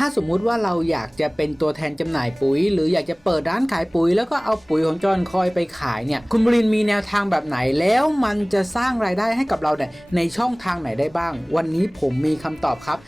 ถ้าสมมุติว่าเราอยากจะเป็นตัวแทนจำหน่ายปุ๋ย หรืออยากจะเปิดร้านขายปุ๋ย แล้วก็เอาปุ๋ยของจอนคอยไปขายเนี่ยคุณบุรินมีแนวทางแบบไหนแล้วมันจะสร้างรายได้ให้กับเราเนี่ยในช่องทางไหนได้บ้าง วันนี้ผมมีคำตอบครับ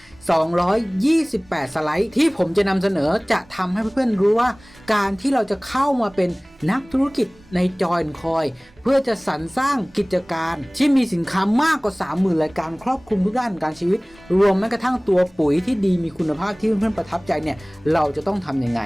228 สไลด์ที่ผมจะนำเสนอจะทำให้เพื่อนๆรู้ว่า การที่เราจะเข้ามาเป็น นักธุรกิจในจอยคอย เพื่อจะสรรสร้างกิจการที่มีสินค้ามากกว่า 30,000 รายการครอบคลุมทุกด้านการชีวิต รวมแม้กระทั่งตัวปุ๋ยที่ดีมีคุณภาพที่เพื่อนๆประทับใจเนี่ยเราจะต้องทำยังไง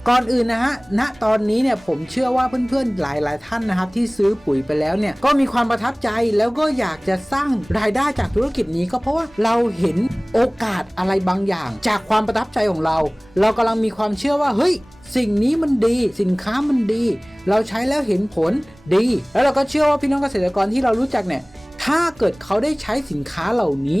ก่อนอื่นนะฮะ ณ ตอนนี้เนี่ยผมเชื่อว่าเพื่อนๆ หลายๆ ท่านนะครับที่ซื้อปุ๋ยไปแล้วเนี่ยก็มีความประทับใจแล้วก็อยากจะสร้างรายได้จากธุรกิจนี้ก็เพราะว่าเราเห็นโอกาสอะไรบางอย่าง จากความประทับใจของเรา เรากำลังมีความเชื่อว่าเฮ้ย สิ่งนี้มันดี สินค้ามันดี เราใช้แล้วเห็นผลดี แล้วเราก็เชื่อว่าพี่น้องเกษตรกรที่เรารู้จักเนี่ย ถ้าเกิดเขาได้ใช้สินค้าเหล่านี้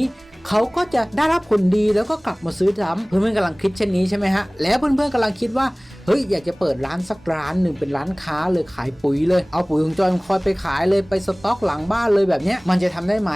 เขาก็จะได้รับผลดีแล้วก็กลับมาซื้อซ้ำเพื่อนๆกำลังคิดเช่นนี้ใช่ไหมฮะ แล้วเพื่อนๆกำลังคิดว่าเฮ้ยอยากจะเปิดร้านสักร้านหนึ่งเป็นร้านค้าเลยขายปุ๋ยเลย เอาปุ๋ยของจอยคอยไปขายเลยไปสต็อกหลังบ้านเลยแบบเนี้ยมันจะทำได้ไหม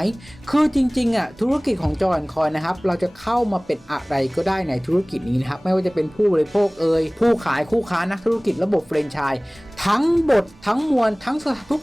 คือจริงๆอะธุรกิจของจอยคอยนะครับเราจะเข้ามาเป็นอะไรก็ได้ในธุรกิจนี้นะครับไม่ว่าจะเป็นผู้บริโภคเอ่ยผู้ขายคู่ค้านักธุรกิจระบบแฟรนไชส์ทั้งบททั้งมวลทั้ง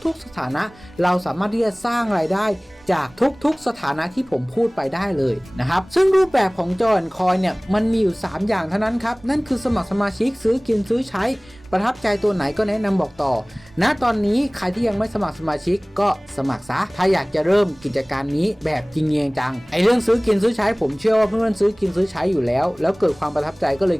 ทุกๆสถานะ เราสามารถที่จะสร้างรายได้ จากทุกๆสถานะที่ผมพูดไปได้เลยนะครับ ซึ่งรูปแบบของจอยคอยเนี่ยมันมีอยู่ 3 อย่างเท่านั้นครับ นั่นคือสมัครสมาชิกซื้อกินซื้อใช้ ประทับใจตัวไหนก็แนะนำบอกต่อ ณตอนนี้ใครที่ยังไม่สมัครสมาชิกก็สมัครซะถ้าอยากจะเริ่มกิจการนี้แบบจริงเงียงจังไอเรื่องซื้อกินซื้อใช้ ผมเชื่อว่าเพื่อนๆซื้อกินซื้อใช้อยู่แล้ว แล้วเกิดความประทับใจก็เลย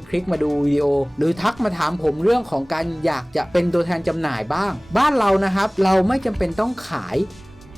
คลิกมาดูวิดีโอ หรือทักมาถามผมเรื่องของการอยากจะเป็นตัวแทนจำหน่ายบ้าง บ้านเรานะครับเราไม่จำเป็นต้องขาย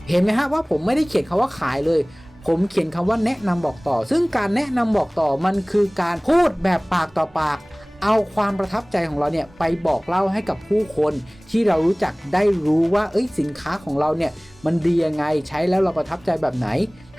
เห็นไหมฮะว่าผมไม่ได้เขียนคำว่าขายเลย ผมเขียนคำว่าแนะนำบอกต่อ ซึ่งการแนะนำบอกต่อมันคือการพูดแบบปากต่อปาก เอาความประทับใจของเราเนี่ยไปบอกเล่าให้กับผู้คนที่เรารู้จักได้รู้ว่าเอ้ยสินค้าของเราเนี่ยมันดียังไงใช้แล้วเราประทับใจแบบไหน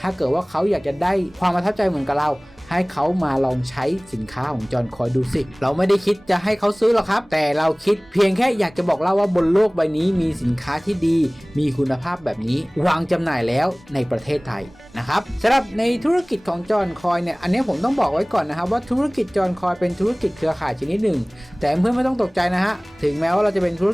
ถ้าเกิดว่าเขาอยากจะได้ความประทับใจเหมือนกับเรา ให้เขามาลองใช้สินค้าของจอห์นคอยดูสิ เราไม่ได้คิดจะให้เขาซื้อหรอกครับ แต่เราคิดเพียงแค่อยากจะบอกเล่าว่าบนโลกใบนี้มีสินค้าที่ดี มีคุณภาพแบบนี้ วางจำหน่ายแล้วในประเทศไทยนะครับสำหรับในธุรกิจของจอห์นคอยเนี่ยอันนี้ผมต้องบอกไว้ก่อนนะครับว่าธุรกิจจอห์นคอยเป็นธุรกิจเครือข่ายชนิดหนึ่ง แต่เพื่อนไม่ต้องตกใจนะฮะถึงแม้ว่าเราจะเป็นธุร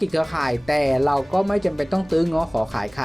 กิจเครือข่าย แต่เราก็ไม่จำเป็นต้องตื้อง้อขอขายใคร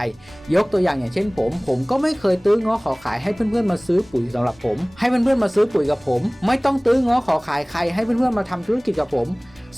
ยกตัวอย่างอย่างเช่นผม ผมก็ไม่เคยตื้อง้อขอขายให้เพื่อนๆมาซื้อปุ๋ยสำหรับผม ให้เพื่อนๆมาซื้อปุ๋ยกับผม ไม่ต้องตื้อง้อขอขายใครให้เพื่อนๆมาทำธุรกิจกับผม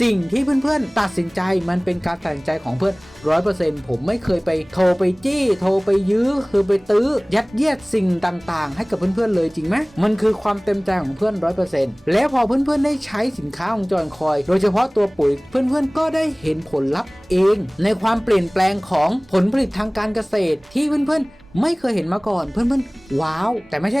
สิ่งที่เพื่อนๆ ตัดสินใจมันเป็นการตัดสินใจของเพื่อนร้อยเปอร์เซ็นต์ผมไม่เคยไปโทรไปจี้โทรไปยื้อคือไปตื้อ ยัดเยียดสิ่งต่างๆ ให้กับเพื่อนๆเลยจริงไหมมันคือความเต็มใจของเพื่อนร้อยเปอร์เซ็นต์แล้วพอเพื่อนๆได้ใช้สินค้าของจอยคอย โดยเฉพาะตัวปุ๋ยเพื่อนๆก็ได้เห็นผลลัพธ์เอง ในความเปลี่ยนแปลงของผลผลิตทางการเกษตรที่เพื่อนๆไม่เคยเห็นมาก่อนเพื่อนๆว้าว แต่ไม่ใช่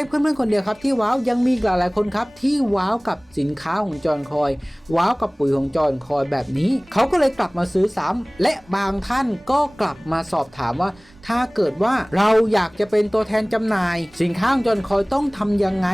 เพื่อนๆคนเดียวครับที่ว้าวยังมีหลายๆคนครับที่ว้าวกับสินค้าของจอนคอย ว้าวกับปุ๋ยของจอนคอยแบบนี้ เขาก็เลยกลับมาซื้อซ้ำและบางท่านก็กลับมาสอบถามว่า ถ้าเกิดว่าเราอยากจะเป็นตัวแทนจำหน่าย สินค้าของจอนคอยต้องทำยังไง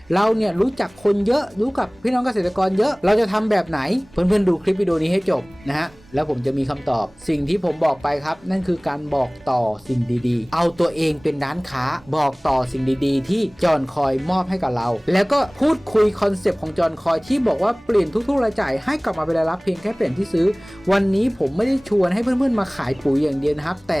เราเนี่ยรู้จักคนเยอะรู้กับพี่น้องเกษตรกรเยอะ เราจะทำแบบไหน เพื่อนๆดูคลิปวิดีโอนี้ให้จบนะฮะ แล้วผมจะมีคำตอบ สิ่งที่ผมบอกไปครับ นั่นคือการบอกต่อสิ่งดีๆ เอาตัวเองเป็นร้านค้าบอกต่อสิ่งดีๆ ที่จอนคอยมอบให้กับเรา แล้วก็พูดคุยคอนเซปต์ของจอนคอยที่บอกว่าเปลี่ยนทุกๆรายจ่ายให้กลับมาเป็นรายรับเพียงแค่เปลี่ยนที่ซื้อ วันนี้ผมไม่ได้ชวนให้เพื่อนๆมาขายปุ๋ยอย่างเดียวนะครับ แต่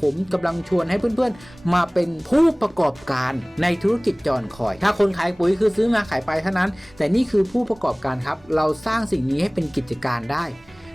ผมกำลังชวนให้เพื่อนๆ มาเป็นผู้ประกอบการในธุรกิจจอนคอย ถ้าคนขายปุ๋ยคือซื้อมาขายไปเท่านั้น แต่นี่คือผู้ประกอบการครับ เราสร้างสิ่งนี้ให้เป็นกิจการได้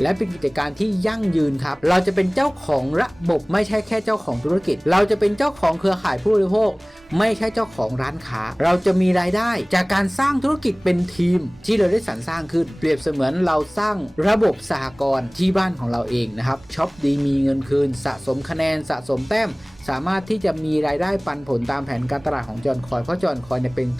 และเป็นกิจการที่ยั่งยืนครับ เราจะเป็นเจ้าของระบบไม่ใช่แค่เจ้าของธุรกิจ เราจะเป็นเจ้าของเครือข่ายผู้บริโภค ไม่ใช่เจ้าของร้านค้า เราจะมีรายได้ จากการสร้างธุรกิจเป็นทีม ที่เราได้สรรสร้างขึ้น เปรียบเสมือนเราสร้างระบบสหกรณ์ที่บ้านของเราเองนะครับช็อปดีมีเงินคืน สะสมคะแนนสะสมแต้มสามารถที่จะมีรายได้ปันผลตามแผนการตลาดของจอห์นคอย เพราะจอห์นคอยเนี่ยเป็น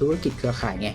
ธุรกิจเครือข่ายไง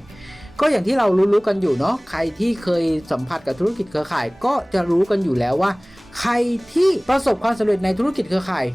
ก็อย่างที่เรารู้ๆกันอยู่เนาะใครที่เคยสัมผัสกับธุรกิจเครือข่าย ก็จะรู้กันอยู่แล้วว่า ใครที่ประสบความสำเร็จในธุรกิจเครือข่าย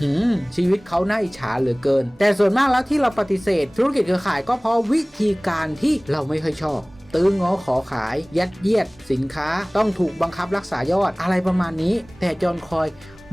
หืมชีวิตเขาน่าอิจฉาเหลือเกิน แต่ส่วนมากแล้วที่เราปฏิเสธ ธุรกิจเครือข่ายก็เพราะวิธีการที่เราไม่ค่อยชอบ ตื้องอขอขาย ยัดเยียด สินค้า ต้องถูกบังคับรักษายอดอะไรประมาณนี้ แต่จอนคอย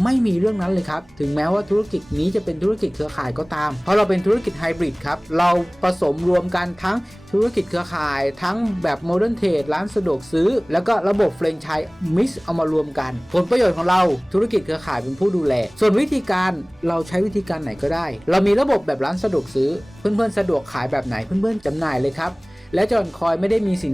ไม่มีเรื่องนั้นเลยครับ ถึงแม้ว่าธุรกิจนี้จะเป็นธุรกิจเครือข่ายก็ตาม เพราะเราเป็นธุรกิจไฮบริดครับ เราผสมรวมกันทั้งธุรกิจเครือข่าย ทั้งแบบโมเดิร์นเทรดร้านสะดวกซื้อ แล้วก็ระบบเฟรนไชส์มิกซ์เอามารวมกัน ผลประโยชน์ของเราธุรกิจเครือข่ายเป็นผู้ดูแล ส่วนวิธีการเราใช้วิธีการไหนก็ได้ เรามีระบบแบบร้านสะดวกซื้อ เพื่อนๆสะดวกขายแบบไหนเพื่อนๆจำหน่ายเลยครับและจอห์นคอยไม่ได้มีสิน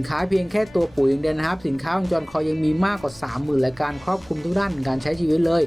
ค้าเพียงแค่ตัวปุ๋ยอย่างเดียวนะครับ สินค้าของจอห์นคอยยังมีมากกว่า 30,000รายการครอบคลุมทุกด้านการใช้ชีวิตเลย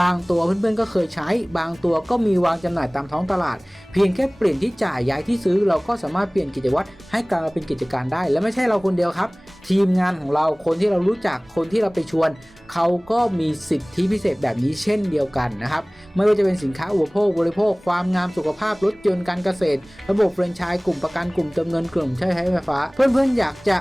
บางตัวเพื่อนๆก็เคยใช้ บางตัวก็มีวางจำหน่ายตามท้องตลาด เพียงแค่เปลี่ยนที่จ่ายย้ายที่ซื้อ เราก็สามารถเปลี่ยนกิจวัตรให้กลายมาเป็นกิจการได้ และไม่ใช่เราคนเดียวครับ ทีมงานของเราคนที่เรารู้จักคนที่เราไปชวน เขาก็มีสิทธิพิเศษแบบนี้เช่นเดียวกันนะครับไม่ว่าจะเป็นสินค้าอุปโภคบริโภค ความงามสุขภาพรถยนต์การเกษตร ระบบแฟรนไชส์กลุ่มประกันกลุ่มเติมเงินกลุ่มใช้ไฟฟ้า เพื่อนๆอยากจะ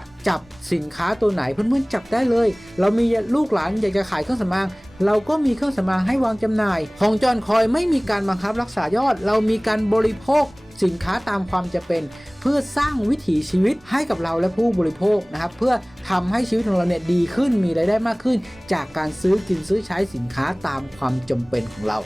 จับสินค้าตัวไหนเพื่อนๆจับได้เลย เรามีลูกหลานอยากจะขายเครื่องสำอาง เราก็มีเครื่องสำอางให้วางจำหน่าย ของจอนคอยไม่มีการบังคับรักษายอด เรามีการบริโภคสินค้าตามความจะเป็น เพื่อสร้างวิถีชีวิตให้กับเราและผู้บริโภคนะครับเพื่อทำให้ชีวิตของเราเนี่ยดีขึ้นมีรายได้มากขึ้น จากการซื้อกินซื้อใช้สินค้าตามความจำเป็นของเรา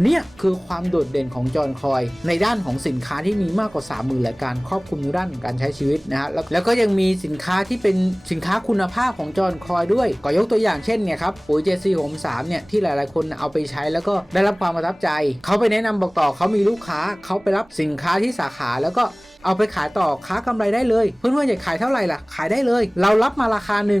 เนี่ยคือความโดดเด่นของจอห์นคอย ในด้านของสินค้าที่มีมากกว่า 30,000รายการครอบคลุมในด้านของการใช้ชีวิตนะฮะแล้วแล้วก็ยังมีสินค้าที่เป็นสินค้าคุณภาพของจอห์นคอยด้วยก็ยกตัวอย่างเช่นเนี่ยครับปุ๋ยเจซีโฮมสามเนี่ยที่หลายๆ คนเอาไปใช้แล้วก็ได้รับความประทับใจ เขาไปแนะนำบอกต่อเขามีลูกค้าเขาไปรับสินค้าที่สาขาแล้วก็เอาไปขายต่อค้ากำไรได้เลย เพื่อนๆอยากขายเท่าไหร่ล่ะ ขายได้เลย เรารับมาราคาหนึ่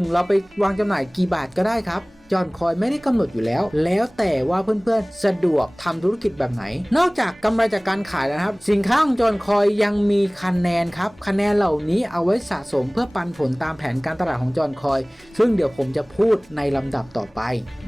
งเราไปวางจำหน่ายกี่บาทก็ได้ครับ จอนคอยไม่ได้กำหนดอยู่แล้ว แล้วแต่ว่าเพื่อนๆสะดวกทำธุรกิจแบบไหน นอกจากกำไรจากการขายแล้วนะครับ สินค้าของจอนคอยยังมีคะแนนครับ คะแนนเหล่านี้เอาไว้สะสมเพื่อปันผลตามแผนการตลาดของจอนคอย ซึ่งเดี๋ยวผมจะพูดในลำดับต่อไป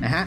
นะฮะ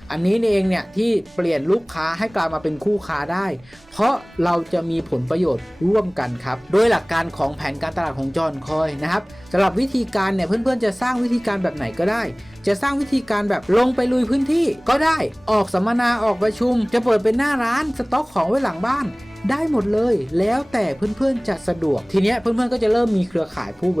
อันนี้เองเนี่ยที่เปลี่ยนลูกค้าให้กลายมาเป็นคู่ค้าได้ เพราะเราจะมีผลประโยชน์ร่วมกันครับ โดยหลักการของแผนการตลาดของจอห์นคอยนะครับสำหรับวิธีการเนี่ยเพื่อนๆจะสร้างวิธีการแบบไหนก็ได้ จะสร้างวิธีการแบบลงไปลุยพื้นที่ก็ได้ออกสัมมนาออกประชุม จะเปิดเป็นหน้าร้านสต็อกของไว้หลังบ้าน ได้หมดเลยแล้วแต่เพื่อนๆจะสะดวก ทีเนี้ยเพื่อนๆก็จะเริ่มมีเครือข่ายผู้บ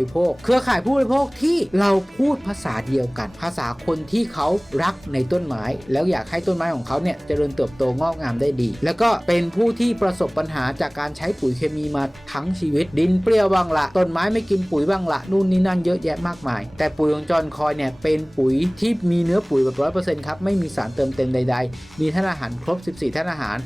ริโภค เครือข่ายผู้บริโภคที่เราพูดภาษาเดียวกัน ภาษาคนที่เขารักในต้นไม้ แล้วอยากให้ต้นไม้ของเขาเนี่ยเจริญเติบโตงอกงามได้ดี แล้วก็เป็นผู้ที่ประสบปัญหาจากการใช้ปุ๋ยเคมีมาทั้งชีวิต ดินเปรี้ยวบ้างละต้นไม้ไม่กินปุ๋ยบ้างละนู่นนี่นั่นเยอะแยะมากมาย แต่ปุ๋ยของจอนคอยเนี่ยเป็นปุ๋ยที่มีเนื้อปุ๋ยแบบร้อยเปอร์เซ็นต์ครับไม่มีสารเติมเต็มใด ๆ มีธาตุอาหารครบ 14ธาตุอาหาร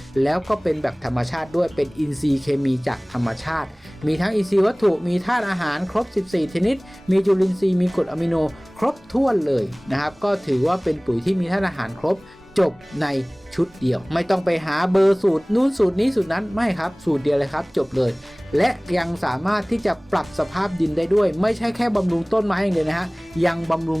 แล้วก็เป็นแบบธรรมชาติด้วยเป็นอินทรีย์เคมีจากธรรมชาติ มีทั้งอินทรีย์วัตถุ มีธาตุอาหารครบ 14 ชนิด มีจุลินทรีย์ มีกรดอะมิโน ครบถ้วนเลยนะครับ ก็ถือว่าเป็นปุ๋ยที่มีธาตุอาหารครบ จบในชุดเดียว ไม่ต้องไปหาเบอร์สูตรนู้นสูตรนี้สูตรนั้นไม่ครับ สูตรเดียวเลยครับ จบเลย และยังสามารถที่จะปรับสภาพดินได้ด้วย ไม่ใช่แค่บำรุงต้นไม้อย่างเดียวนะฮะยังบำรุง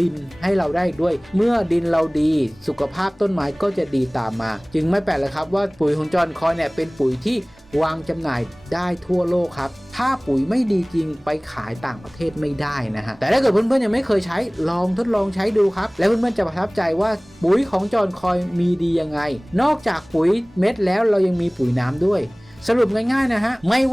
ดินให้เราได้ด้วย เมื่อดินเราดีสุขภาพต้นไม้ก็จะดีตามมา จึงไม่แปลกเลยครับว่าปุ๋ยของจอนคอยเนี่ยเป็นปุ๋ยที่ วางจำหน่ายได้ทั่วโลกครับ ถ้าปุ๋ยไม่ดีจริงไปขายต่างประเทศไม่ได้นะฮะ แต่ถ้าเกิดเพื่อนๆยังไม่เคยใช้ลองทดลองใช้ดูครับ แล้วเพื่อนๆจะประทับใจว่าปุ๋ยของจอนคอยมีดียังไง นอกจากปุ๋ยเม็ดแล้วเรายังมีปุ๋ยน้ำด้วย สรุปง่ายๆนะฮะ ไม่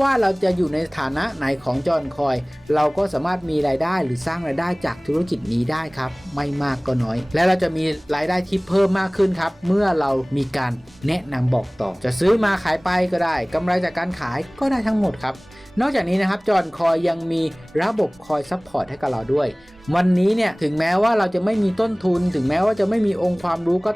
ว่าเราจะอยู่ในฐานะไหนของจอห์นคอย เราก็สามารถมีรายได้หรือสร้างรายได้จากธุรกิจนี้ได้ครับ ไม่มากก็น้อย และเราจะมีรายได้ที่เพิ่มมากขึ้นครับ เมื่อเรามีการแนะนำบอกต่อ จะซื้อมาขายไปก็ได้กำไรจากการขายก็ได้ทั้งหมดครับ นอกจากนี้นะครับจอนคอยยังมีระบบคอยซัพพอร์ตให้กับเราด้วย วันนี้เนี่ยถึงแม้ว่าเราจะไม่มีต้นทุน ถึงแม้ว่าจะไม่มีองค์ความรู้ก็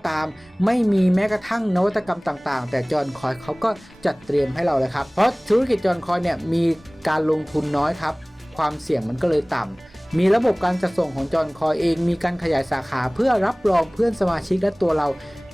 ตาม ไม่มีแม้กระทั่งนวัตกรรมต่างๆ แต่จอนคอยเขาก็จัดเตรียมให้เราเลยครับ เพราะธุรกิจจอนคอยเนี่ยมีการลงทุนน้อยครับ ความเสี่ยงมันก็เลยต่ำมีระบบการจัดส่งของจอนคอยเอง มีการขยายสาขาเพื่อรับรองเพื่อนสมาชิกและตัวเรา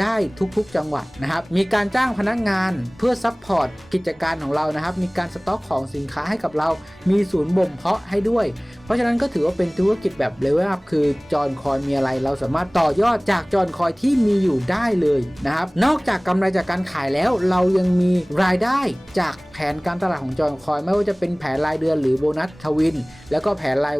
ได้ทุกๆจังหวัดนะครับ มีการจ้างพนักงานเพื่อซัพพอร์ตกิจการของเรานะครับ มีการสต็อกของสินค้าให้กับเรา มีศูนย์บ่มเพาะให้ด้วย เพราะฉะนั้นก็ถือว่าเป็นธุรกิจแบบเลเวลอัพคือจอนคอยมีอะไร เราสามารถต่อยอดจากจอนคอยที่มีอยู่ได้เลยนะครับ นอกจากกำไรจากการขายแล้วเรายังมีรายได้จากแผนการตลาดของจอนคอย ไม่ว่าจะเป็นแผนรายเดือนหรือโบนัสทวิน แล้วก็แผนราย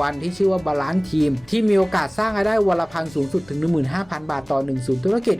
วันที่ชื่อว่าบาลานซ์ทีม ที่มีโอกาสสร้างรายได้วันละพันสูงสุดถึง 15,000 บาทต่อ1ศูนย์ธุรกิจ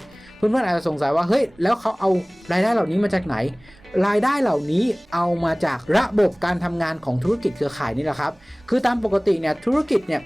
เพื่อนๆอาจจะสงสัยว่าเฮ้ยแล้วเขาเอารายได้เหล่านี้มาจากไหน รายได้เหล่านี้เอามาจากระบบการทำงานของธุรกิจเครือข่ายนี่แหละครับ คือตามปกติเนี่ยธุรกิจเนี่ย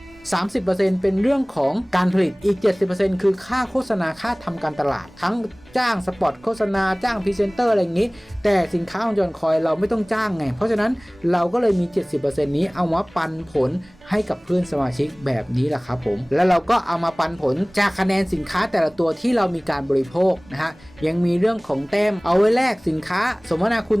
30%เป็นเรื่องของการผลิตอีก 70%คือค่าโฆษณาค่าทำการตลาด ทั้งจ้างสปอตโฆษณาจ้างพรีเซนเตอร์อะไรอย่างนี้ แต่สินค้าของจอนคอยเราไม่ต้องจ้างไง เพราะฉะนั้นเราก็เลยมี 70%นี้เอามาปันผลให้กับเพื่อนสมาชิกแบบนี้แหละครับผม แล้วเราก็เอามาปันผลจากคะแนนสินค้าแต่ละตัวที่เรามีการบริโภคนะฮะยังมีเรื่องของแต้มเอาไว้แลกสินค้า สมนาคุณ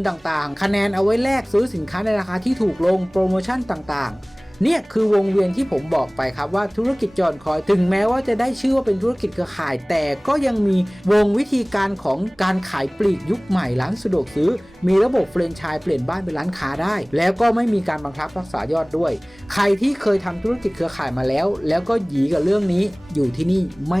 ต่างๆ คะแนนเอาไว้แลกซื้อสินค้าในราคาที่ถูกลงโปรโมชั่นต่างๆ เนี่ยคือวงเวียนที่ผมบอกไปครับว่าธุรกิจจอนคอย ถึงแม้ว่าจะได้ชื่อว่าเป็นธุรกิจเครือข่าย แต่ก็ยังมีวงวิธีการของการขายปลีกยุคใหม่ร้านสะดวกซื้อ มีระบบเฟรนไชส์เปลี่ยนบ้านเป็นร้านค้าได้ แล้วก็ไม่มีการบังคับรักษายอดด้วย ใครที่เคยทำธุรกิจเครือข่ายมาแล้ว แล้วก็หยีกับเรื่องนี้ อยู่ที่นี่ไม่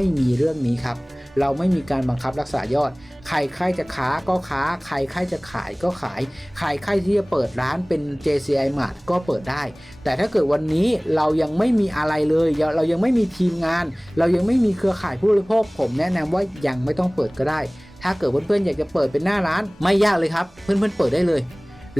มีเรื่องนี้ครับ เราไม่มีการบังคับรักษายอด ใครใครจะค้าก็ค้า ใครใครจะขายก็ขาย ใครใครที่จะเปิดร้านเป็น JCI Mart ก็เปิดได้ แต่ถ้าเกิดวันนี้เรายังไม่มีอะไรเลย เรายังไม่มีทีมงาน เรายังไม่มีเครือข่ายผู้บริโภค ผมแนะนำว่ายังไม่ต้องเปิดก็ได้ ถ้าเกิดเพื่อนๆอยากจะเปิดเป็นหน้าร้านไม่ยากเลยครับ เพื่อนๆเปิดได้เลย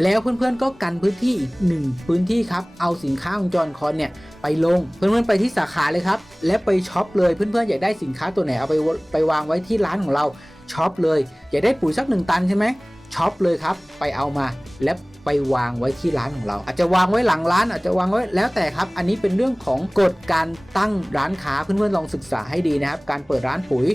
แล้วเพื่อนๆก็กันพื้นที่อีกหนึ่งพื้นที่ครับเอาสินค้าของจอนคอนเนี่ยไปลงเพื่อนๆไปที่สาขาเลยครับและไปช็อปเลยเพื่อนๆอยากได้สินค้าตัวไหนเอาไปวไปวางไว้ที่ร้านของเราช็อปเลยอยากได้ปุ๋ยสักหนึ่งตันใช่ไหมช็อปเลยครับไปเอามาและไปวางไว้ที่ร้านของเรา อาจจะวางไว้หลังร้านอาจจะวางไว้แล้วแต่ครับ อันนี้เป็นเรื่องของกฎการตั้งร้านค้าเพื่อนๆลองศึกษาให้ดีนะครับ การเปิดร้านปุ๋ย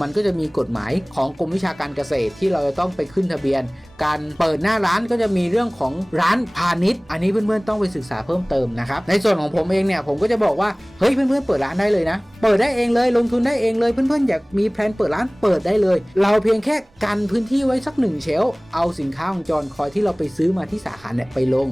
มันก็จะมีกฎหมายของกรมวิชาการเกษตรที่เราจะต้องไปขึ้นทะเบียนการเปิดหน้าร้านก็จะมีเรื่องของร้านพาณิชย์ อันนี้เพื่อนๆต้องไปศึกษาเพิ่มเติมนะครับ ในส่วนของผมเองเนี่ยผมก็จะบอกว่าเฮ้ยเพื่อนๆเปิดร้านได้เลยนะ เปิดได้เองเลยลงทุนได้เองเลยเพื่อนๆอยากมีแพลนเปิดร้านเปิดได้เลย เราเพียงแค่กันพื้นที่ไว้สักหนึ่งเชลฟ์เอาสินค้าของจอนคอยที่เราไปซื้อมาที่สาขาเนี่ยไปลง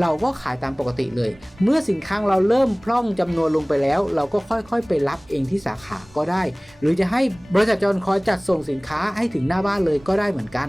เราก็ขายตามปกติเลย เมื่อสินค้าเราเริ่มพร่องจำนวนลงไปแล้ว เราก็ค่อยๆ ไปรับเองที่สาขาก็ได้ หรือจะให้บริษัทจอนคอยจัดส่งสินค้าให้ถึงหน้าบ้านเลยก็ได้เหมือนกัน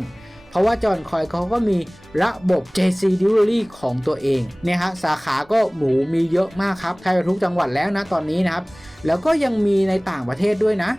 เพราะว่าจอห์นคอยเขาก็มีระบบ JC Delivery ของตัวเองเนี่ยฮะสาขาก็หมูมีเยอะมากครับใครไปทุกจังหวัดแล้วนะตอนนี้นะครับ แล้วก็ยังมีในต่างประเทศด้วยนะ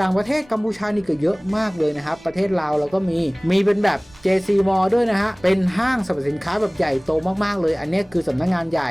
ต่างประเทศกัมพูชานี่ก็เยอะมากเลยนะครับ ประเทศลาวเราก็มีมีเป็นแบบ JC Mall ด้วยนะฮะเป็นห้างสรรพสินค้าแบบใหญ่โตมากๆเลย อันนี้คือสำนักงานใหญ่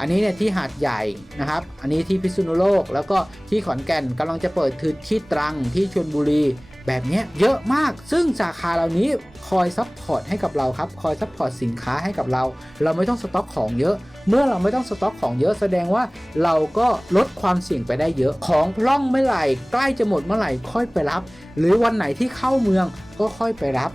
อันนี้เนี่ยที่หาดใหญ่นะครับ อันนี้ที่พิษณุโลก แล้วก็ที่ขอนแก่นกำลังจะเปิดคือที่ตรังที่ชลบุรี แบบนี้เยอะมาก ซึ่งสาขาเหล่านี้คอยซัพพอร์ตให้กับเราครับ คอยซัพพอร์ตสินค้าให้กับเรา เราไม่ต้องสต็อกของเยอะ เมื่อเราไม่ต้องสต็อกของเยอะแสดงว่าเราก็ลดความเสี่ยงไปได้เยอะ ของพร่องเมื่อไหร่ ใกล้จะหมดเมื่อไหร่ค่อยไปรับ หรือวันไหนที่เข้าเมืองก็ค่อยไปรับ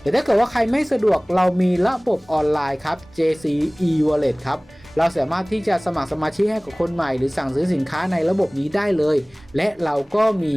แต่ถ้าเกิดว่าใครไม่สะดวกเรามีระบบออนไลน์ครับ JC e-wallet ครับ เราสามารถที่จะสมัครสมาชิกให้กับคนใหม่ หรือสั่งซื้อสินค้าในระบบนี้ได้เลย และเราก็มี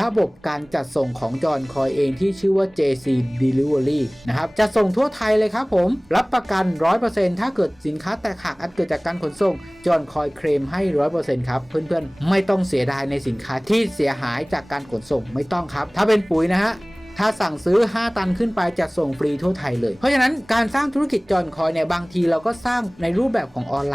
ระบบการจัดส่งของจอนคอยเองที่ชื่อว่า JC Delivery นะครับจะส่งทั่วไทยเลยครับผม รับประกัน 100%ถ้าเกิดสินค้าแตกหักอันเกิดจากการขนส่งจอนคอยเคลมให้ 100%ครับ เพื่อนๆ ไม่ต้องเสียดายในสินค้าที่เสียหายจากการขนส่งไม่ต้องครับ ถ้าเป็นปุ๋ยนะฮะ ถ้าสั่งซื้อ 5 ตันขึ้นไปจัดส่งฟรีทั่วไทยเลย เพราะฉะนั้นการสร้างธุรกิจจอนคอยเนี่ยบางทีเราก็สร้างในรูปแบบของออนไล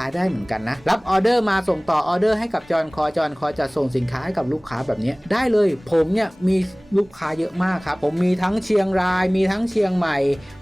น์ได้เหมือนกันนะ รับออเดอร์มาส่งต่อออเดอร์ให้กับจอนคอยจอนคอยจัดส่งสินค้าให้กับลูกค้าแบบนี้ได้เลย ผมเนี่ยมีลูกค้าเยอะมากครับ ผมมีทั้งเชียงราย มีทั้งเชียงใหม่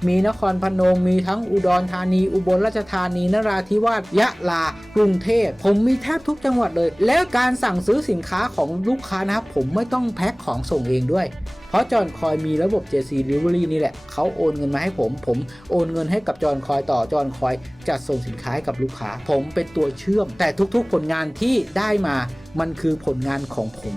มีนครพนม มีทั้งอุดรธานี อุบลราชธานีนราธิวาสยะลากรุงเทพผมมีแทบทุกจังหวัดเลย แล้วการสั่งซื้อสินค้าของลูกค้านะครับผมไม่ต้องแพ็คของส่งเองด้วยเพราะจอนคอยมีระบบ JC Delivery นี่แหละเขาโอนเงินมาให้ผม ผมโอนเงินให้กับจอนคอยต่อจอนคอยจัดส่งสินค้าให้กับลูกค้า ผมเป็นตัวเชื่อม แต่ทุกๆผลงานที่ได้มามันคือผลงานของผม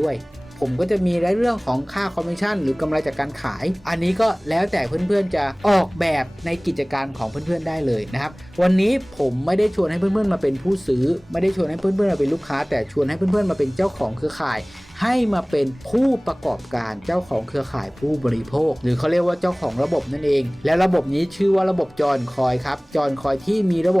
ด้วย ผมก็จะมีในเรื่องของค่าคอมมิชชั่นหรือกำไรจากการขาย อันนี้ก็แล้วแต่เพื่อนๆจะออกแบบในกิจการของเพื่อนๆได้เลยนะครับ วันนี้ผมไม่ได้ชวนให้เพื่อนๆมาเป็นผู้ซื้อ ไม่ได้ชวนให้เพื่อนๆมาเป็นลูกค้า แต่ชวนให้เพื่อนๆมาเป็นเจ้าของเครือข่ายให้มาเป็นผู้ประกอบการเจ้าของเครือข่ายผู้บริโภค หรือเขาเรียกว่าเจ้าของระบบนั่นเอง และระบบนี้ชื่อว่าระบบจอนคอยครับจอนคอยที่มีระบ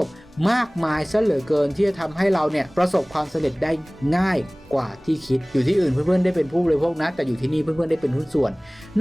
บ มากมายซะเหลือเกินที่จะทำให้เราเนี่ยประสบความสำเร็จได้ง่ายกว่าที่คิด อยู่ที่อื่นเพื่อนๆได้เป็นผู้บริโภคนะ แต่อยู่ที่นี่เพื่อนๆได้เป็นหุ้นส่วน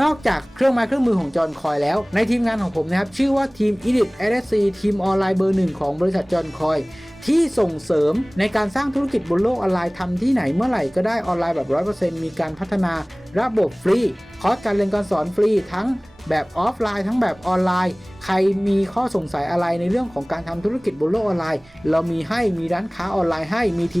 นอกจากเครื่องไม้เครื่องมือของจอห์นคอยแล้ว ในทีมงานของผมนะครับ ชื่อว่าทีม Edit SSC ทีมออนไลน์เบอร์หนึ่งของบริษัทจอห์นคอยที่ส่งเสริมในการสร้างธุรกิจบนโลกออนไลน์ทำที่ไหนเมื่อไหร่ก็ได้ออนไลน์แบบ 100%มีการพัฒนาระบบฟรี คอร์สการเรียนการสอนฟรีทั้ง แบบออฟไลน์ทั้งแบบออนไลน์ ใครมีข้อสงสัยอะไรในเรื่องของการทำธุรกิจบนโลกออนไลน์ เรามีให้มีร้านค้าออนไลน์ให้มีที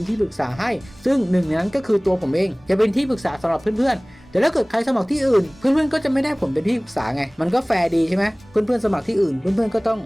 มที่ปรึกษาให้ ซึ่งหนึ่งในนั้นก็คือตัวผมเอง จะเป็นที่ปรึกษาสำหรับเพื่อนๆแต่ถ้าเกิดใครสมัครที่อื่น เพื่อนๆก็จะไม่ได้ผมเป็นที่ปรึกษาไง มันก็แฟร์ดีใช่ไหมเพื่อนๆสมัครที่อื่น เพื่อนๆก็ต้อง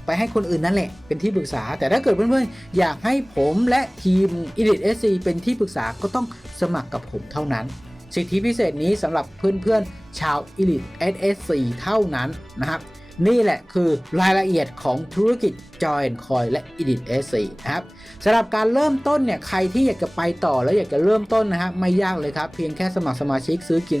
ไปให้คนอื่นนั่นแหละ เป็นที่ปรึกษา แต่ถ้าเกิดเพื่อนๆ อยากให้ผมและทีม e l i t SC เป็นที่ปรึกษาก็ต้องสมัครกับผมเท่านั้น สิทธิพิเศษนี้สำหรับเพื่อนๆ ชาว Elite SSC เท่านั้นนะครับ นี่แหละคือรายละเอียดของธุรกิจ Join Coin และ Elite SC นะครับสำหรับการเริ่มต้นเนี่ยใครที่อยากจะไปต่อแล้วอยากจะเริ่มต้นนะฮะไม่ยากเลยครับ เพียงแค่สมัครสมาชิกซื้อกิน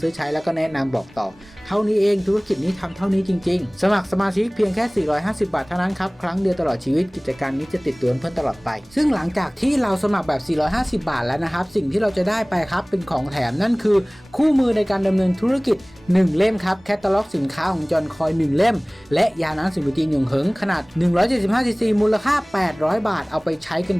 ซื้อใช้แล้วก็แนะนำบอกต่อ เท่านี้เองธุรกิจนี้ทำเท่านี้จริง ๆ สมัครสมาชิกเพียงแค่ 450 บาทเท่านั้นครับครั้งเดียวตลอดชีวิตกิจการนี้จะติดตัวเพื่อนตลอดไป ซึ่งหลังจากที่เราสมัครแบบ 450 บาทแล้วนะครับ สิ่งที่เราจะได้ไปครับเป็นของแถมนั่นคือ คู่มือในการดำเนินธุรกิจ 1 เล่มครับแคตตาล็อกสินค้าของจอห์นคอย 1 เล่ม และยาน้ำสิบุจีนหยงเหิงขนาด 175ซีซีมูลค่า 800 บาทเอาไปใช้กัน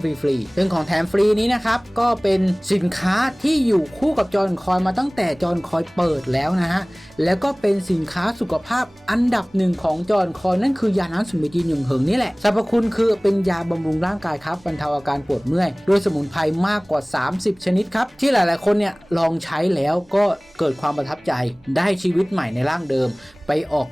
ฟรีๆซึ่งของแถมฟรีนี้นะครับก็เป็นสินค้าที่อยู่คู่กับจอห์นคอยมาตั้งแต่จอห์นคอยเปิดแล้วนะฮะ แล้วก็เป็นสินค้าสุขภาพอันดับหนึ่งของจอร์นคอยนั่นคือยาน้ำสมุนไพรจีนหยงเหิงนี่แหละสรรพคุณคือเป็นยาบำรุงร่างกายครับบรรเทาอาการปวดเมื่อยโดยสมุนไพรมากกว่า 30 ชนิดครับ ที่หลาย ๆ คนเนี่ยลองใช้แล้วก็ เกิดความประทับใจได้ชีวิตใหม่ในร่างเดิม ไปออก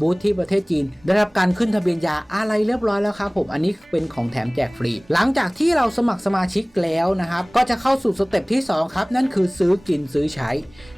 บูธที่ประเทศจีน ได้รับการขึ้นทะเบียนยาอะไรเรียบร้อยแล้วครับผมอันนี้เป็นของแถมแจกฟรี หลังจากที่เราสมัครสมาชิกแล้วนะครับ ก็จะเข้าสู่สเต็ปที่ 2 ครับ นั่นคือซื้อกินซื้อใช้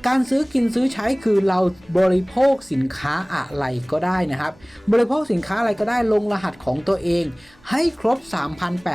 การซื้อกินซื้อใช้คือเราบริโภคสินค้าอะไรก็ได้นะครับ บริโภคสินค้าอะไรก็ได้ลงรหัสของตัวเอง ให้ครบ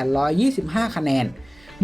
3,825 คะแนน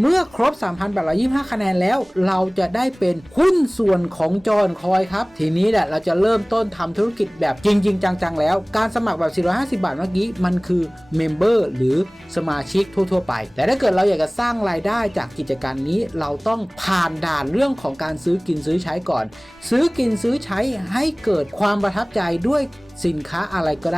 เมื่อครบ 3,825 คะแนนแล้ว เราจะได้เป็นหุ้นส่วนของจอห์นคอยครับ ทีนี้แหละเราจะเริ่มต้นทำธุรกิจแบบจริง ๆ จัง ๆ แล้ว การสมัครแบบ 450 บาทเมื่อกี้ มันคือเมมเบอร์หรือสมาชิกทั่ว ๆ ไป แต่ถ้าเกิดเราอยากจะสร้างรายได้จากกิจการนี้ เราต้องผ่านด่านเรื่องของการซื้อกินซื้อใช้ก่อน ซื้อกินซื้อใช้ให้เกิดความประทับใจด้วยสินค้าอะไรก็ไ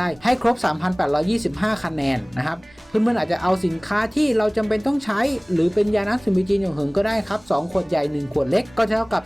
ด้ให้ครบ 3,825 คะแนนนะครับ เพื่อนๆอาจจะเอาสินค้าที่เราจำเป็นต้องใช้ หรือเป็นยาน้ำสมุนไพรจีนอย่างเหิงก็ได้ครับ 2 ขวดใหญ่ 1 ขวดเล็กก็จะเท่ากับ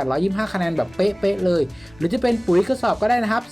3,825 คะแนนแบบเป๊ะๆเลย หรือจะเป็นปุ๋ยกระสอบก็ได้นะครับ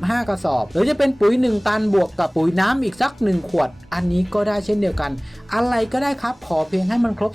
45 กระสอบ หรือจะเป็นปุ๋ย 1 ตันบวกกับปุ๋ยน้ำอีกสัก 1 ขวด อันนี้ก็ได้เช่นเดียวกัน อะไรก็ได้ครับขอเพียงให้มันครบ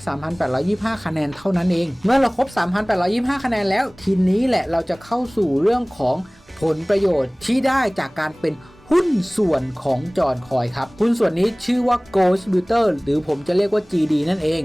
3,825 คะแนนเท่านั้นเอง เมื่อเราครบ 3,825 คะแนนแล้ว ทีนี้แหละเราจะเข้าสู่เรื่องของผลประโยชน์ที่ได้จากการเป็น หุ้นส่วนของจอห์นคอยครับ หุ้นส่วนนี้ชื่อว่า Go Distributor หรือผมจะเรียกว่า GD นั่นเอง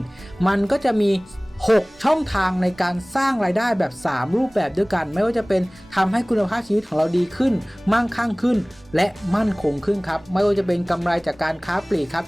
มันก็จะมี 6 ช่องทางในการสร้างรายได้แบบ 3 รูปแบบด้วยกัน ไม่ว่าจะเป็นทำให้คุณภาพชีวิตของเราดีขึ้น มั่งคั่งขึ้น และมั่นคงขึ้นครับ ไม่ว่าจะเป็นกำไรจากการค้าปลีกครับ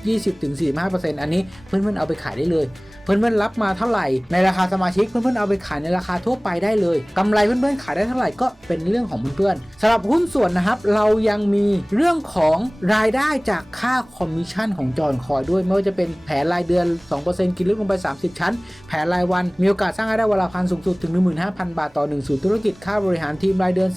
20-45%อันนี้เพื่อนๆเอาไปขายได้เลย เพื่อนๆรับมาเท่าไหร่ ในราคาสมาชิกเพื่อนๆเอาไปขายในราคาทั่วไปได้เลยกำไรเพื่อนๆขายได้เท่าไหร่ก็เป็นเรื่องของเพื่อนๆสำหรับหุ้นส่วนนะครับเรายังมีเรื่องของรายได้จากค่าคอมมิชชั่นของจอห์นคอยด้วยไม่ว่าจะเป็นแผนรายเดือน 2%กินลึกลงไป 30 ชั้น แผนรายวันมีโอกาสสร้างรายได้วันละพันสูงสุดถึง 15,000 บาทต่อ1ศูนย์ธุรกิจค่าบริหารทีมรายเดือน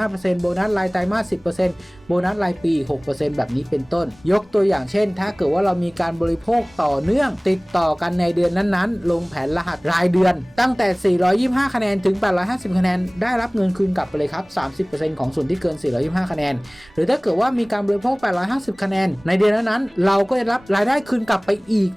4.5%โบนัสรายไตรมาส 10%โบนัสรายปี 6%แบบนี้เป็นต้น ยกตัวอย่างเช่น ถ้าเกิดว่าเรามีการบริโภคต่อเนื่องติดต่อกันในเดือนนั้นๆ ลงแผนรหัสรายเดือน ตั้งแต่ 425 คะแนนถึง 850 คะแนน ได้รับเงินคืนกลับไปเลยครับ 30%ของส่วนที่เกิน 425 คะแนน หรือถ้าเกิดว่ามีการบริโภค 850 คะแนน ในเดือนนั้นๆเราก็จะรับรายได้คืนกลับไปอีก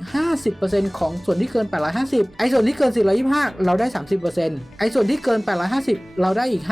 50%ของส่วนที่เกิน 850 ไอ้ส่วนที่เกิน 425 เราได้ 30%ไอ้ส่วนที่เกิน 850 เราได้อีก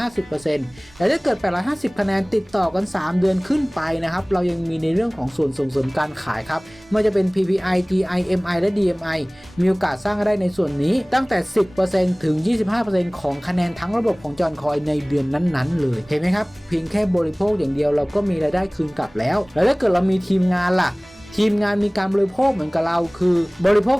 50%แต่ถ้าเกิด 850 คะแนนติดต่อกัน 3 เดือนขึ้นไปนะครับ เรายังมีในเรื่องของส่วนส่งเสริมการขายครับไมันจะเป็น PPI GI MI และ DMI มีโอกาสสร้างได้ในส่วนนี้ตั้งแต่ 10%ถึง 25%ของคะแนนทั้งระบบของจอห์นคอยในเดือนนั้นๆ เลยเห็นไหมครับ เพียงแค่บริโภคอย่างเดียวเราก็มีรายได้คืนกลับแล้ว แล้วถ้าเกิดเรามีทีมงานล่ะทีมงานมีการบริโภคเหมือนกับเรา คือบริโภค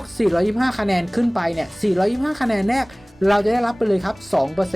425 คะแนนขึ้นไปเนี่ย 425 คะแนนแรก เราจะได้รับไปเลยครับ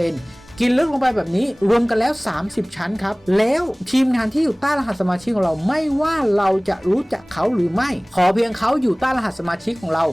2%กินลึกลงไปแบบนี้รวมกันแล้ว 30 ชั้นครับ แล้วทีมงานที่อยู่ใต้รหัสสมาชิกของเราไม่ว่าเราจะรู้จักเขาหรือไม่ ขอเพียงเขาอยู่ใต้รหัสสมาชิกของเรา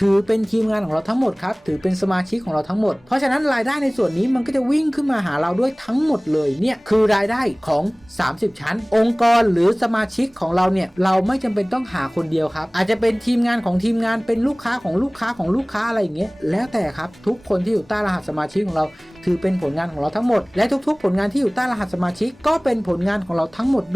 ถือเป็นทีมงานของเราทั้งหมดครับ ถือเป็นสมาชิกของเราทั้งหมด เพราะฉะนั้นรายได้ในส่วนนี้มันก็จะวิ่งขึ้นมาหาเราด้วยทั้งหมดเลยเนี่ยคือรายได้ของ 30 ชั้น องค์กรหรือสมาชิกของเราเนี่ยเราไม่จำเป็นต้องหาคนเดียวครับ อาจจะเป็นทีมงานของทีมงานเป็นลูกค้าของลูกค้าของลูกค้าอะไรอย่างเงี้ยแล้วแต่ครับทุกคนที่อยู่ใต้รหัสสมาชิกของเราถือเป็นผลงานของเราทั้งหมด และทุกๆ ผลงานที่อยู่ใต้รหัสสมาชิกก็เป็นผลงานของเราทั้งหมด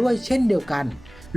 ด้วยเช่นเดียวกัน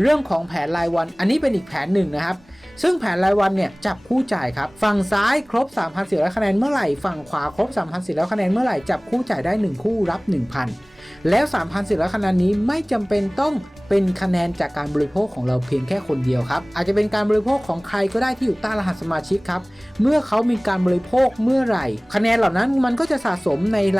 เรื่องของแผนรายวัน อันนี้เป็นอีกแผนหนึ่งนะครับ ซึ่งแผนรายวันเนี่ยจับคู่จ่ายครับ ฝั่งซ้ายครบ 3,400 คะแนนเมื่อไหร่ ฝั่งขวาครบ 3,400 คะแนนเมื่อไหร่ จับคู่จ่ายได้ 1 คู่รับ 1,000 แล้ว 3,400 คะแนนนี้ไม่จำเป็นต้องเป็นคะแนนจากการบริโภคของเราเพียงแค่คนเดียวครับ อาจจะเป็นการบริโภคของใครก็ได้ที่อยู่ใต้รหัสสมาชิกครับ เมื่อเขามีการบริโภคเมื่อไหร่ คะแนนเหล่านั้นมันก็จะสะสมในร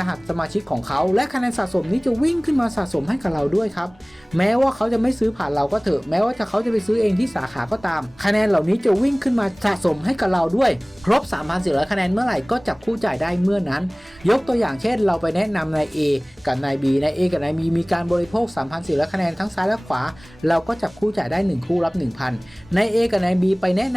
หัสสมาชิกของเขา และคะแนนสะสมนี้จะวิ่งขึ้นมาสะสมให้กับเราด้วยครับ แม้ว่าเขาจะไม่ซื้อผ่านเราก็เถอะ แม้ว่าจะเขาจะไปซื้อเองที่สาขาก็ตาม คะแนนเหล่านี้จะวิ่งขึ้นมาสะสมให้กับเราด้วย ครบ 3,400 คะแนนเมื่อไหร่ก็จับคู่จ่ายได้เมื่อนั้น ยกตัวอย่างเช่น เราไปแนะนำนาย A กับนาย B นาย A กับนายมีมีการบริโภค 3,400 คะแนนทั้งซ้ายและขวา เราก็จับคู่จ่ายได้ 1 คู่รับ 1,000นาย A กับนาย B ไปแนะน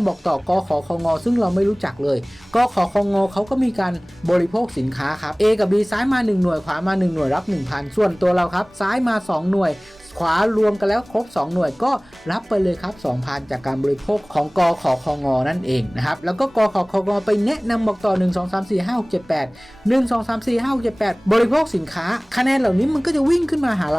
ำบอกต่อกขอคงซึ่งเราไม่รู้จักเลยกขอคงเขาก็มีการบริโภคสินค้าครับ A กับ B ซ้ายมา 1 หน่วยขวามา 1 หน่วยรับ 1,000 ส่วนตัวเราครับซ้ายมา 2 หน่วย ขวารวมกันแล้วครบ 2 หน่วยก็รับไปเลยครับ 2,000 จากการบริโภคของกขอคงนั่นเองนะครับ แล้วก็กขอคงไปแนะนำบอกต่อ 1 2 3 4 5 6 7 8 1 2 3 4 5 6 7 8 บริโภคสินค้า คะแนนเหล่านี้มันก็จะวิ่งขึ้นมาหาเร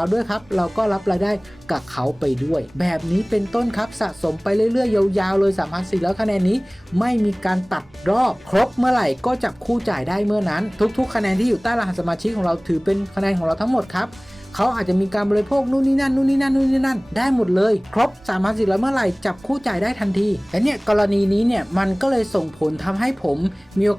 าด้วยครับ เราก็รับรายได้กับเขาไปด้วย แบบนี้เป็นต้นครับสะสมไปเรื่อยๆ ยาวๆ เลย 3,400แล้วคะแนนนี้ ไม่มีการตัดรอบครบเมื่อไหร่ก็จับคู่จ่ายได้เมื่อนั้น ทุก ๆ คะแนนที่อยู่ใต้รหัสสมาชิกของเราถือเป็นคะแนนของเราทั้งหมดครับ เขาอาจจะมีการบริโภคนู่นนี่นั่นนู่นนี่นั่นนู่นนี่นั่นได้หมดเลย ครบ3 4 0 0เมื่อไหร่จับคู่จ่ายได้ทันทีแต่เนี่ยกรณีนี้เนี่ยมันก็เลยส่งผลทำให้ผมมีโอ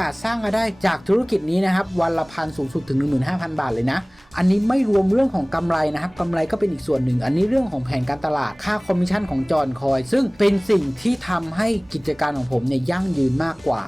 กาสสร้างรายได้จากธุรกิจนี้นะครับวันละพันสูงสุดถึง 15,000 บาทเลยนะ อันนี้ไม่รวมเรื่องของกำไรนะครับกำไรก็เป็นอีกส่วนหนึ่ง อันนี้เรื่องของแผนการตลาดค่าคอมมิชชั่นของจอนคอย ซึ่งเป็นสิ่งที่ทำให้กิจการของผมเนี่ยยั่งยืนมากกว่า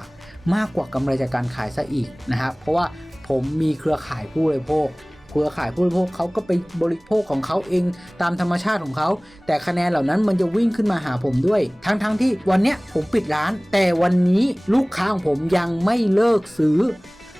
มากกว่ากำไรจากการขายซะอีกนะครับเพราะว่าผมมีเครือข่ายผู้บริโภค เครือข่ายผู้บริโภคเขาก็ไปบริโภคของเขาเองตามธรรมชาติของเขา แต่คะแนนเหล่านั้นมันจะวิ่งขึ้นมาหาผมด้วย ทั้งๆทที่วันเนี้ยผมปิดร้าน แต่วันนี้ลูกค้าของผมยังไม่เลิกซื้อ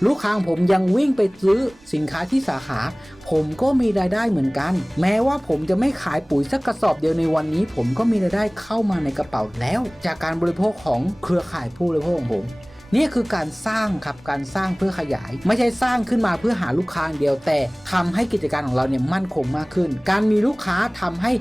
ลูกค้าของผมยังวิ่งไปซื้อสินค้าที่สาขา ผมก็มีรายได้เหมือนกัน แม้ว่าผมจะไม่ขายปุ๋ยสักกระสอบเดียวในวันนี้ ผมก็มีรายได้เข้ามาในกระเป๋าแล้ว จากการบริโภคของเครือข่ายผู้บริโภคของผม นี่คือการสร้างครับการสร้างเพื่อขยาย ไม่ใช่สร้างขึ้นมาเพื่อหาลูกค้าอย่างเดียวแต่ทำให้กิจการของเราเนี่ยมั่นคงมากขึ้น การมีลูกค้าทำให้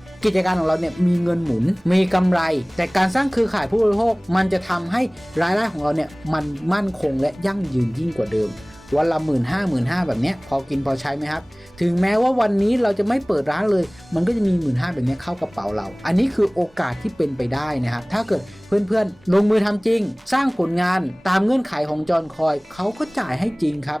กิจการของเราเนี่ยมีเงินหมุนมีกำไร แต่การสร้างเครือข่ายผู้บริโภคมันจะทำให้รายได้ของเราเนี่ยมันมั่นคงและยั่งยืนยิ่งกว่าเดิม วันละหมื่นห้าหมื่นห้าแบบเนี้ยพอกินพอใช้ไหมครับ ถึงแม้ว่าวันนี้เราจะไม่เปิดร้านเลย มันก็จะมีหมื่นห้าแบบเนี้ยเข้ากระเป๋าเรา อันนี้คือโอกาสที่เป็นไปได้นะครับ ถ้าเกิดเพื่อนๆ ลงมือทำจริง สร้างผลงานตามเงื่อนไขของจอห์นคอยเขาก็จ่ายให้จริงครับ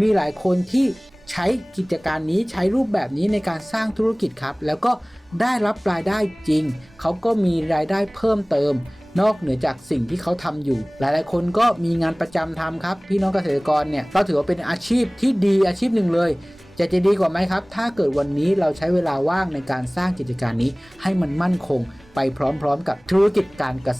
มีหลายคนที่ใช้กิจการนี้ใช้รูปแบบนี้ในการสร้างธุรกิจครับ แล้วก็ได้รับรายได้จริง เขาก็มีรายได้เพิ่มเติม นอกเหนือจากสิ่งที่เขาทำอยู่ หลาย ๆ คนก็มีงานประจำทำครับ พี่น้องเกษตรกรเนี่ยก็ถือว่าเป็นอาชีพที่ดีอาชีพหนึ่งเลยจะจะดีกว่าไหมครับ ถ้าเกิดวันนี้เราใช้เวลาว่างในการสร้างกิจการนี้ ให้มันมั่นคงไปพร้อม ๆ กับธุรกิจการเก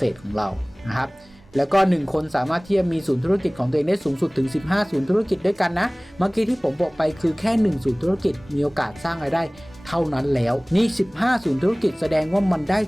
ษตรของเรานะครับแล้วก็ 1 คนสามารถที่จะมีศูนย์ธุรกิจของตัวเองได้สูงสุดถึง 15 ศูนย์ธุรกิจด้วยกันนะ เมื่อกี้ที่ผมบอกไปคือแค่ 1 ศูนย์ธุรกิจมีโอกาสสร้างรายได้เท่านั้นแล้ว นี่ 15 ศูนย์ธุรกิจแสดงว่ามันได้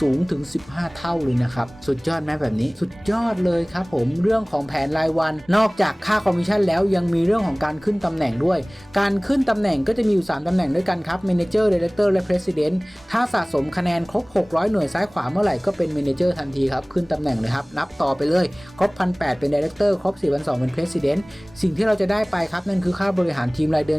สูงถึง 15 เท่าเลยนะครับ สุดยอดไหมแบบนี้ สุดยอดเลยครับผมเรื่องของแผนรายวัน นอกจากค่าคอมมิชชั่นแล้วยังมีเรื่องของการขึ้นตำแหน่งด้วย การขึ้นตำแหน่งก็จะมีอยู่ 3ตำแหน่งด้วยกันครับ Manager Director และ President ถ้าสะสมคะแนนครบ 600 หน่วยซ้ายขวาเมื่อไหร่ก็เป็น Manager ทันทีครับ ขึ้นตำแหน่งเลยครับ นับต่อไปเลย ครบ 1,800 เป็น Director ครบ 4,200 เป็น President สิ่งที่เราจะได้ไปครับนั่นคือค่าบริหารทีมรายเดือ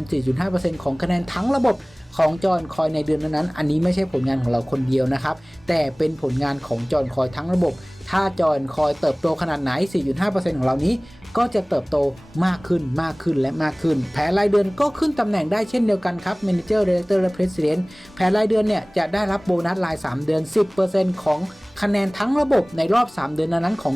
น 4.5%ของคะแนนทั้งระบบ ของจอห์นคอยในเดือนนั้น อันนี้ไม่ใช่ผลงานของเราคนเดียวนะครับ แต่เป็นผลงานของจอห์นคอยทั้งระบบ ถ้าจอห์นคอยเติบโตขนาดไหน 4.5%ของเรานี้ ก็จะเติบโตมากขึ้นมากขึ้นและมากขึ้น แผนรายเดือนก็ขึ้นตำแหน่งได้เช่นเดียวกันครับ Manager Director และ President แผนรายเดือนเนี่ยจะได้รับโบนัสราย 3 เดือน 10%ของ คะแนนทั้งระบบในรอบ 3 เดือนนั้นของ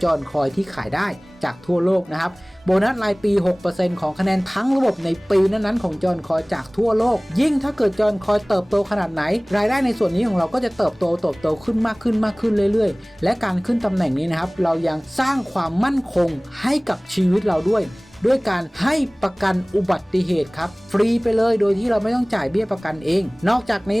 จอห์นคอยที่ขายได้จากทั่วโลกนะครับ โบนัสรายปี 6%ของคะแนนทั้งระบบในปีนั้นๆของจอห์นคอยจากทั่วโลก ยิ่งถ้าเกิดจอห์นคอยเติบโตขนาดไหน รายได้ในส่วนนี้ของเราก็จะเติบโตเติบโตขึ้นมากขึ้นมากขึ้นเรื่อยๆ และการขึ้นตำแหน่งนี้นะครับ เรายังสร้างความมั่นคงให้กับชีวิตเราด้วย ด้วยการให้ประกันอุบัติเหตุครับ ฟรีไปเลยโดยที่เราไม่ต้องจ่ายเบี้ยประกันเอง นอกจากนี้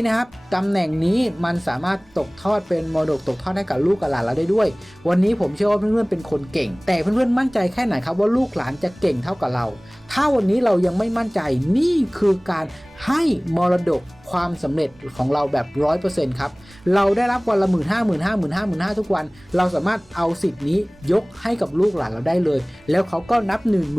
นะครับตำแหน่งนี้มันสามารถตกทอดเป็นมรดกตกทอดให้กับลูกกับหลานเราได้ด้วย วันนี้ผมเชื่อว่าเพื่อนๆเป็นคนเก่ง แต่เพื่อนๆมั่นใจแค่ไหนครับว่าลูกหลานจะเก่งเท่ากับเรา ถ้าวันนี้เรายังไม่มั่นใจนี่คือการ ให้มรดกความสำเร็จของเราแบบร้อยเปอร์เซ็นต์ครับ เราได้รับวันละหมื่นห้าหมื่นห้าหมื่นห้าหมื่นห้าทุกวัน เราสามารถเอาสิทธิ์นี้ยกให้กับลูกหลานเราได้เลย แล้วเขาก็นับ1 5 0 0 0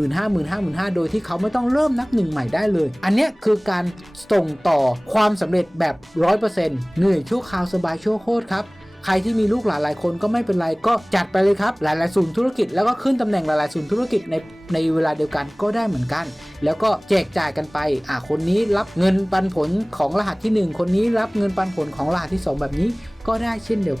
0 5 0 0 0 0 5โดยที่เขาไม่ต้องเริ่มนับหนึ่งใหม่ได้เลย อันนี้คือการส่งต่อความสำเร็จแบบร้อยเปอร์เซ็นต์เหนื่อยชั่วคราวสบายชั่วโคตรครับ ใครที่มีลูกหลานหลายคนก็ไม่เป็นไรก็จัดไปเลยครับ หลายๆศูนย์ธุรกิจแล้วก็ขึ้นตำแหน่งหลายๆศูนย์ธุรกิจในในเวลาเดียวกันก็ได้เหมือนกัน แล้วก็แจกจ่ายกันไป อะคนนี้รับเงินปันผลของรหัสทีหนึ่1 คนนี้รับเงินปันผลของรหัสที่ 2 แบบนี้ก็ได้เช่นเดียว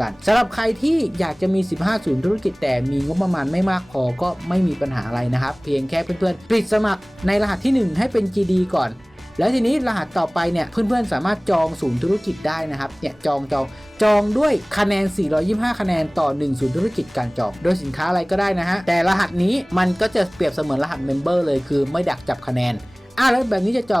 กันสำหรับใครที่อยากจะมี 15 ศูนย์ธุรกิจแต่มีงบประมาณไม่มากพอก็ไม่มีปัญหาอะไรนะครับ เพียงแค่เพื่อนๆปิดสมัครในรหัสทีหนึ่1 ให้เป็น GD ก่อน แล้วทีนี้รหัสต่อไปเนี่ยเพื่อนๆสามารถจองศูนย์ธุรกิจได้นะครับเนี่ยจองจองจองด้วยคะแนน 425 คะแนนต่อ 1 ศูนย์ธุรกิจการจอง โดยสินค้าอะไรก็ได้นะฮะ แต่รหัสนี้มันก็จะเปรียบเสมือนรหัสเมมเบอร์เลยคือไม่ดักจับคะแนนอ้าวแล้วแบบนี้จะจอ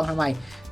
งทำไม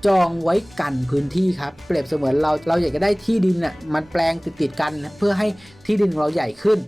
จองไว้กันพื้นที่ครับ เปรียบเสมือนเราเราอยากจะได้ที่ดินน่ะมันแปลงติดติดกัน เพื่อให้ที่ดินของเราใหญ่ขึ้น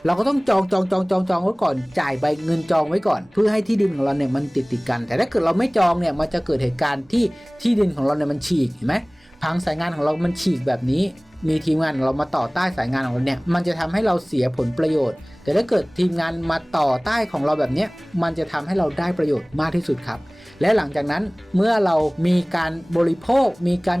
เราก็ต้องจองจองจองจองจองไว้ก่อนจ่ายใบเงินจองไว้ก่อน เพื่อให้ที่ดินของเราเนี่ยมันติดติดกัน แต่ถ้าเกิดเราไม่จองเนี่ยมันจะเกิดเหตุการณ์ที่ที่ดินของเราเนี่ยมันฉีกเห็นไหมพังสายงานของเรามันฉีกแบบนี้ มีทีมงานเรามาต่อใต้สายงานของเราเนี่ยมันจะทำให้เราเสียผลประโยชน์ แต่ถ้าเกิดทีมงานมาต่อใต้ของเราแบบนี้มันจะทำให้เราได้ประโยชน์มากที่สุดครับ และหลังจากนั้นเมื่อเรามีการบริโภค มีการ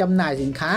จำหน่ายสินค้า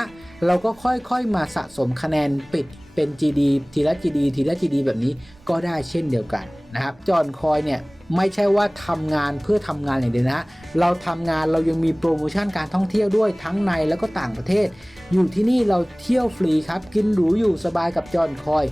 เราก็ค่อยๆมาสะสมคะแนนปิดเป็น GD ทีละ GD ทีละ GD แบบนี้ก็ได้เช่นเดียวกันนะครับ จอนคอยเนี่ยไม่ใช่ว่าทำงานเพื่อทำงานอย่างเดียวนะ เราทำงานเรายังมีโปรโมชั่นการท่องเที่ยวด้วยทั้งในแล้วก็ต่างประเทศ อยู่ที่นี่เราเที่ยวฟรีครับ กินหรูอยู่สบายกับจอนคอย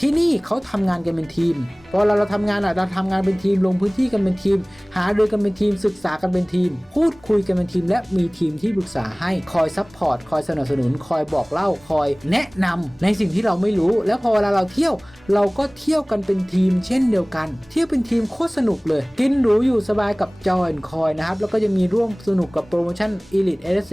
ที่นี่เขาทำงานกันเป็นทีมพอเราเราทำงานอะเราทำงานเป็นทีมลงพื้นที่กันเป็นทีม หารือกันเป็นทีมศึกษากันเป็นทีม พูดคุยกันเป็นทีม และมีทีมที่ปรึกษาให้คอยซัพพอร์ตคอยสนับสนุน คอยบอกเล่าคอย แนะนำในสิ่งที่เราไม่รู้ แล้วพอเวลาเราเที่ยว เราก็เที่ยวกันเป็นทีมเช่นเดียวกัน เที่ยวเป็นทีมโคตรสนุกเลย กินหรูอยู่สบายกับจอยคอยนะครับ แล้วก็จะมีร่วมสนุกกับโปรโมชั่น Elite s อ c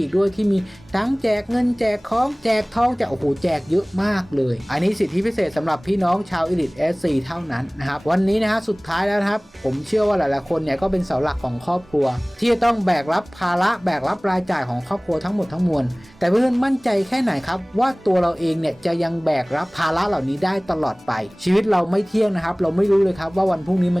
อีกด้วยที่มีทั้งแจกเงินแจกของแจกทองแจกโอ้โหแจกเยอะมากเลย อันนี้สิทธิพิเศษสำหรับพี่น้องชาว Elite s อ c เท่านั้นนะครับ วันนี้นะฮะสุดท้ายแล้วนะครับ ผมเชื่อว่าหลายๆคนเนี่ยก็เป็นเสาหลักของครอบครัว ที่จะต้องแบกรับภาระแบกรับรายจ่ายของครอบครัวทั้งหมดทั้งมวลแต่เพื่อนมั่นใจแค่ไหนครับว่าตัวเราเองเนี่ยจะยังแบกรับภาระเหล่านี้ได้ตลอดไปชีวิตเราไม่เที่ยงนะครับ เราไม่รู้เลยครับว่าวันพรุ่งนี้มั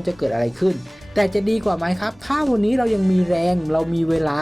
นจะเกิดอะไรขึ้น แต่จะดีกว่าไหมครับ ถ้าวันนี้เรายังมีแรงเรามีเวลา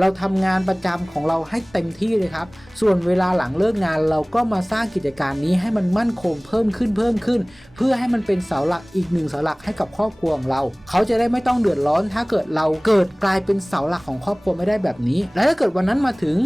เราทำงานประจำของเราให้เต็มที่เลยครับ ส่วนเวลาหลังเลิกงานเราก็มาสร้างกิจการนี้ให้มันมั่นคงเพิ่มขึ้นเพิ่มขึ้น เพื่อให้มันเป็นเสาหลักอีกหนึ่งเสาหลักให้กับครอบครัวของเรา เขาจะได้ไม่ต้องเดือดร้อน ถ้าเกิดเราเกิดกลายเป็นเสาหลักของครอบครัวไม่ได้แบบนี้ และถ้าเกิดวันนั้นมาถึง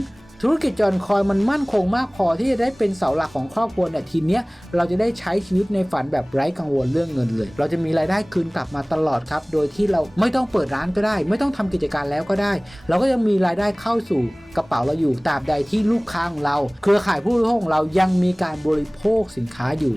ธุรกิจจอนคอยมันมั่นคงมากพอที่จะได้เป็นเสาหลักของครอบครัวเนี่ยทีเนี้ยเราจะได้ใช้ชีวิตในฝันแบบไร้กังวลเรื่องเงินเลย เราจะมีรายได้คืนกลับมาตลอดครับ โดยที่เราไม่ต้องเปิดร้านก็ได้ ไม่ต้องทำกิจการแล้วก็ได้ เราก็ยังมีรายได้เข้าสู่กระเป๋าเราอยู่ตราบใดที่ลูกค้าของเรา เครือข่ายผู้บริโภคของเรายังมีการบริโภคสินค้าอยู่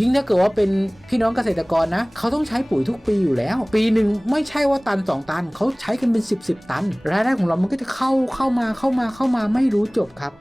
ยิ่งถ้าเกิดว่าเป็นพี่น้องเกษตรกรนะเขาต้องใช้ปุ๋ยทุกปีอยู่แล้ว ปีหนึ่งไม่ใช่ว่าตัน 2 ตันเขาใช้กันเป็น 10 10 ตัน รายได้ของเรามันก็จะเข้าเข้ามาเข้ามาเข้ามาไม่รู้จบครับ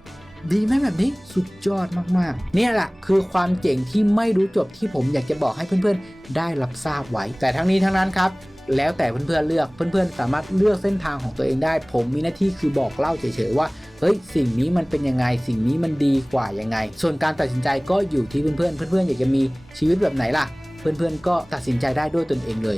ดีไหมแบบนี้สุดยอดมากๆ เนี่ยแหละคือความเจ๋งที่ไม่รู้จบที่ผมอยากจะบอกให้เพื่อนๆ ได้รับทราบไว้ แต่ทั้งนี้ทั้งนั้นครับ แล้วแต่เพื่อนๆเลือกเพื่อนๆ สามารถเลือกเส้นทางของตัวเองได้ ผมมีหน้าที่คือบอกเล่าเฉยๆว่า เฮ้ยสิ่งนี้มันเป็นยังไง สิ่งนี้มันดีกว่ายังไง ส่วนการตัดสินใจก็อยู่ที่เพื่อนๆ เพื่อนๆอยากจะมีชีวิตแบบไหนล่ะ เพื่อนๆก็ตัดสินใจได้ด้วยตนเองเลย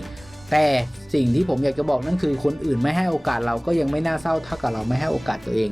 แต่สิ่งที่ผมอยากจะบอกนั่นคือคนอื่นไม่ให้โอกาสเราก็ยังไม่น่าเศร้าเท่ากับเราไม่ให้โอกาสตัวเอง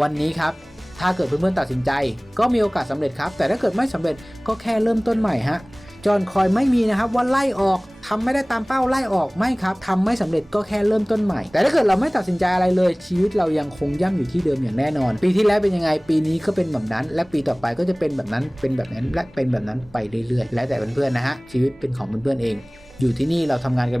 วันนี้ครับถ้าเกิดเพื่อนๆตัดสินใจ ก็มีโอกาสสำเร็จครับ แต่ถ้าเกิดไม่สำเร็จก็แค่เริ่มต้นใหม่ฮะจอห์นคอยไม่มีนะครับว่าไล่ออกทำไม่ได้ตามเป้าไล่ออกไม่ครับทำไม่สำเร็จก็แค่เริ่มต้นใหม่ แต่ถ้าเกิดเราไม่ตัดสินใจอะไรเลย ชีวิตเรายังคงย่ำอยู่ที่เดิมอย่างแน่นอน ปีที่แล้วเป็นยังไงปีนี้ก็เป็นแบบนั้น และปีต่อไปก็จะเป็นแบบนั้นเป็นแบบนั้นและเป็นแบบนั้นไปเรื่อยๆ แล้วแต่เพื่อนๆนะฮะชีวิตเป็นของเพื่อนๆเอง อยู่ที่นี่เราทำงานกัน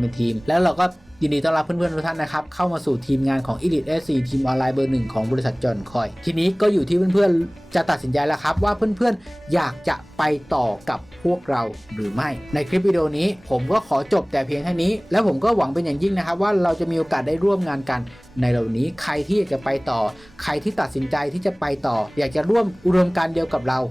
เป็นทีม แล้วเราก็ยินดีต้อนรับเพื่อนๆทุกท่านนะครับ เข้ามาสู่ทีมงานของ Elite SC ทีมออนไลน์เบอร์หนึ่งของบริษัทจอห์นคอย ทีนี้ก็อยู่ที่เพื่อนๆ จะตัดสินใจแล้วครับ ว่าเพื่อนๆ อยากจะไปต่อกับพวกเราหรือไม่ ในคลิปวิดีโอนี้ผมก็ขขอจบแต่เพียงเท่านี้ แล้วผมก็หวังเป็นอย่างยิ่งนะครับ ว่าเราจะมีโอกาสได้ร่วมงานกัน ในเหล่านี้ใครที่อยากจะไปต่อ ใครที่ตัดสินใจที่จะไปต่อ อยากจะร่วมอุดมการเดียวกับเรา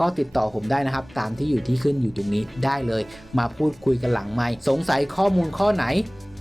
ก็ติดต่อผมได้นะครับ ตามที่อยู่ที่ขึ้นอยู่ตรงนี้ได้เลย มาพูดคุยกันหลังไมค์สงสัยข้อมูลข้อไหน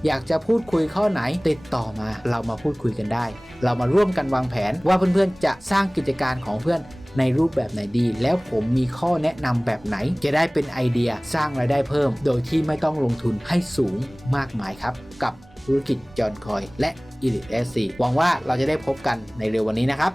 อยากจะพูดคุยข้อไหน ติดต่อมา เรามาพูดคุยกันได้ เรามาร่วมกันวางแผนว่าเพื่อนๆจะสร้างกิจการของเพื่อน ในรูปแบบไหนดี แล้วผมมีข้อแนะนำแบบไหน จะได้เป็นไอเดียสร้างรายได้เพิ่ม โดยที่ไม่ต้องลงทุนให้สูงมากมายครับ กับธุรกิจจอนคอย และ Elite SC หวังว่าเราจะได้พบกันในเร็ววันนี้นะครับ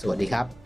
สวัสดีครับ